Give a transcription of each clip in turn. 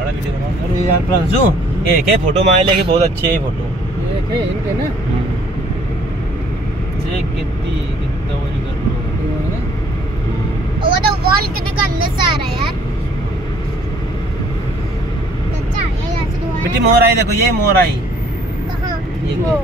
बड़ा वीडियो बना अरे यार प्रांशु एक है फ़ोटो मारे लेके बहुत अच्छी है ये फ़ोटो एक है इनके ना? चेक कितनी कितना वो कर वो है वो तो वॉल कितने का अंदर से आ रहा है यार। ये बेटी मोर आई देखो ये मोर आई कहाँ? ये मोर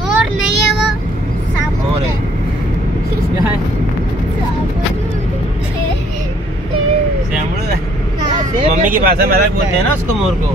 मोर नहीं है वो साबुन मोर है। क्या है श्यामल हाँ। मम्मी की भाषा में अलग बोलते हैं ना उसको मोर को।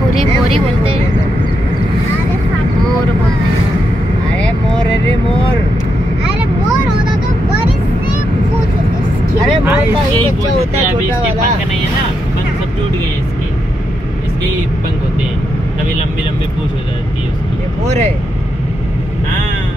मोरी मोरी बोलते हैं। अरे मोर बोलते हैं। अरे मोर अरे मोर। अरे मोर होता तो बड़ी से पूछ उसकी अरे हाँ मोर का ही ही बच्चा होता है छोटा वाला। पंख नहीं है ना पंख सब टूट गए इसके। इसके ही पंख होते हैं। तभी लंबी लंबी पूछ हो जाती है उसकी। ये मोर है। हाँ।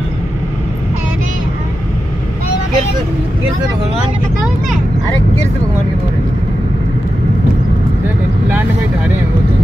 अरे कृष्ण- कृष्ण भगवान की- अरे कृष्ण भगवान के मोर है। प्लांट में धारे हैं वो तो।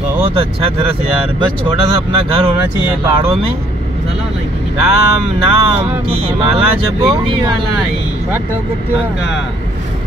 बहुत अच्छा दृश्य यार। बस छोटा सा अपना घर होना चाहिए पहाड़ों में। राम नाम की माला जपो। ही। बट हो गया पक्का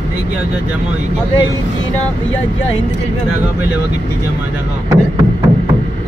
देखिए जो जमा हुई अबे ये गिट्टी या या हिंद चल में जगह पे ले वो गिट्टी जमा जगह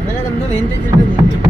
मैंने तुम लोग हिंद चल में घूम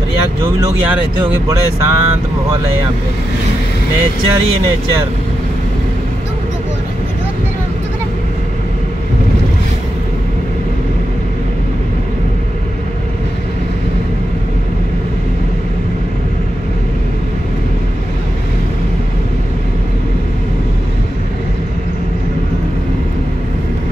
और यार, जो भी लोग यहाँ रहते होंगे, बड़े शांत माहौल है यहाँ पे। नेचर है नेचर तुम क्यों बोल रहे हो वीडियो अंदर हम चुप रहे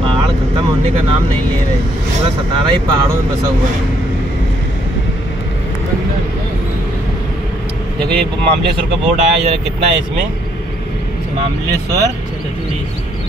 पहाड़ खत्म का नाम नहीं ले रहे। पूरा सतारा ही पहाड़ों में बसा हुआ है। देखो ये मामलेश्वर का बोर्ड आया जरा कितना है इसमें? मामलेश्वर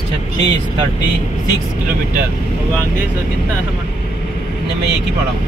छत्तीस। Thirty six kilometre. और वांगे सर कितना है नहीं मैं एक ही पढ़ा हूँ।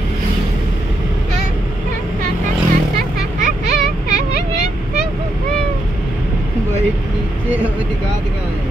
नीचे दिखा दिखा है।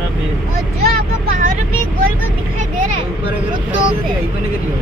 ये और जो आपको पहाड़ों पे गोल गोल दिखाई दे रहा है ऊपर अगर तोप है। बन गई हो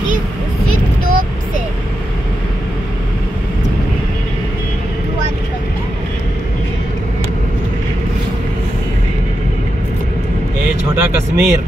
कि उसी तोप से धुआँ निकलता है। ये छोटा कश्मीर।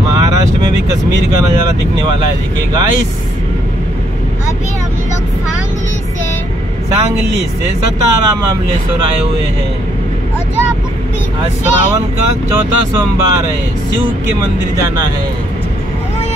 महाराष्ट्र में भी कश्मीर का नज़ारा दिखने वाला है। देखिए गाइस अभी हम लोग सांगली से सांगली से सतारा मामलेश्वर आए हुए हैं। आज श्रावण का चौथा सोमवार है। शिव के मंदिर जाना है।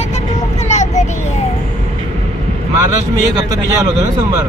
तो भूख लग रही है। महाराष्ट्र में एक हफ़्ता पीछे होता है ना सोमवार?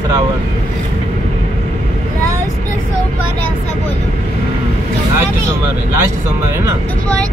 श्रावण। लास्ट सोमवार ऐसा बोलो। है लास्ट सोमवार है ना?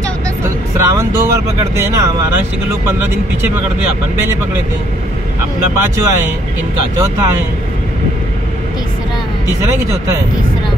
चौथा तो श्रावण दो बार पकड़ते हैं ना महाराष्ट्र के लोग पंद्रह दिन पीछे पकड़ते हैं अपन पहले पकड़े थे अपना पांचवा है इनका चौथा है। तीसरा है। तीसरा है कि चौथा है तीसरा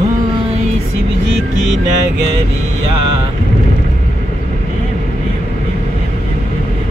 हाय शिव जी की नगरिया।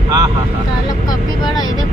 आ हा हा। तालाब काफ़ी बड़ा है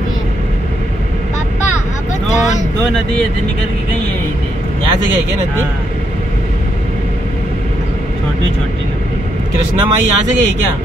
पापा अब दो दो नदी है निकल के गई है यहाँ से गए क्या नदी? हाँ। छोटी छोटी नदी। कृष्णा माई यहाँ से गई क्या?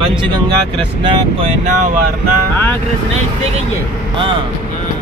पंचगंगा कृष्णा कोयना वारना हाँ कृष्णा इससे गई है। हाँ। हाँ,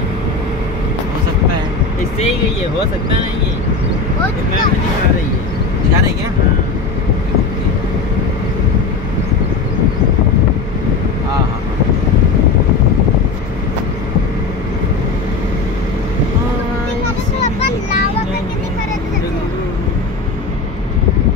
हो सकता है। इससे ही गई है हो सकता नहीं है। हो ये चुका मैप में दिखा रही है दिखा रहे क्या हाँ। हाँ हाँ दिखा दे तो अपन लावा करके दिखा रहे थे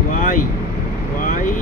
वाई वाई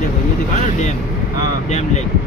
देखो ये दिखा ना डैम हाँ डैम लेक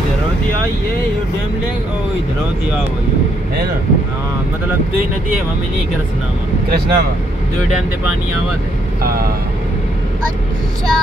इधर होती आई ये ये डैम लेक और इधर होती आ वही है ना? हाँ मतलब दो ही नदी है मम्मी नहीं कृष्णा में कृष्णा में दो डैम से पानी आवत है हाँ। अच्छा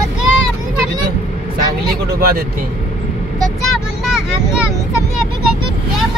मतलब हमने तो सांगली को डुबा देते हैं। चाचा बंदा हमने हमने सबने अभी गए तो डैम